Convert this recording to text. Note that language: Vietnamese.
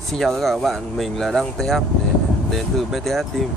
Xin chào tất cả các bạn, mình là Đăng TF đến từ BTS Team.